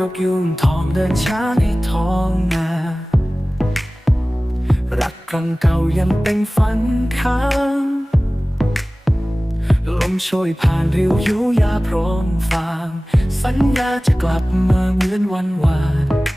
นกยุงทองเดินช้าในท้องนารักครั้งเก่ายังเป็นฝันค้างลมโชยผ่านริ้วยุยาพร้อมฟาง สัญญาจะกลับมาเหมือนวันวาน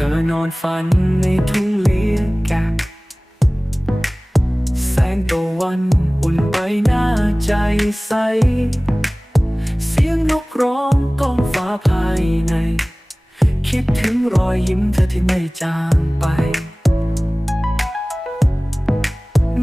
ธอนอนฝันในทุ่งเลี้ยงแกะแสงตะวันอุ่นใบหน้าใจใส เสียงนกร้องก้องฟ้าภายใน คิดถึงรอยยิ้มเธอที่ไม่จางไป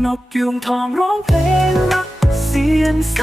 นกยุงทองร้องเพลงรักเสียงใส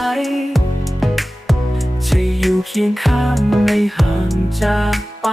จะอยู่เคียงข้างไม่ห่างจากไป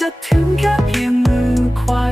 จะถึงแค่เพียงมือไขว้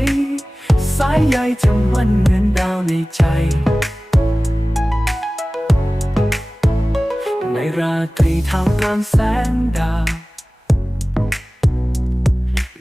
สายใยจะมันเหมือนดาวในใจ ในราตรีท่ามกลางแสงดาว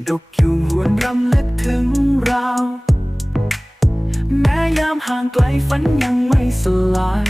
ดกยุงหวนรำลึกถึงเรา แม้ยามห่างไกลฝันยังไม่สลาย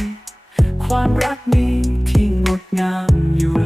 ความรักนี้ที่งดงามอยู่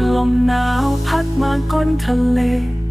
ลมหนาวพัดมาก้นทะเล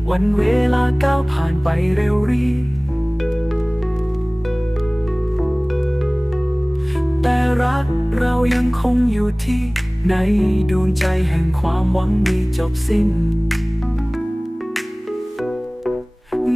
วันเวลาก้าวผ่านไปเร็วรีแต่รักเรายังคงอยู่ที่ ในดวงใจแห่งความหวังมีจบสิ้น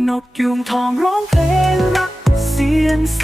นกยุงทองร้องเพลงรักเสียงใส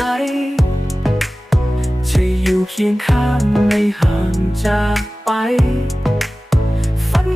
จะอยู่เคียงข้างไม่ห่างจากไป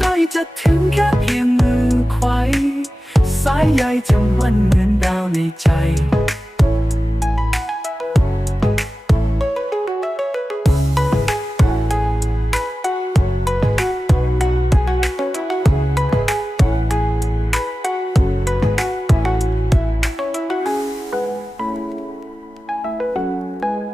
ได้จะถึงแค่เพียงมือไขว้สายใยจำวันเหมือนดาวในใจ